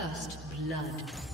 First blood.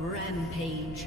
Rampage.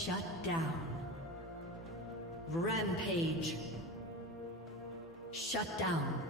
Shut down. Rampage. Shut down.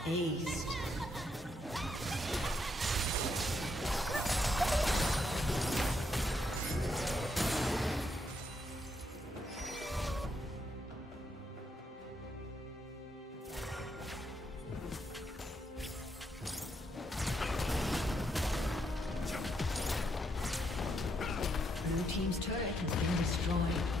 Been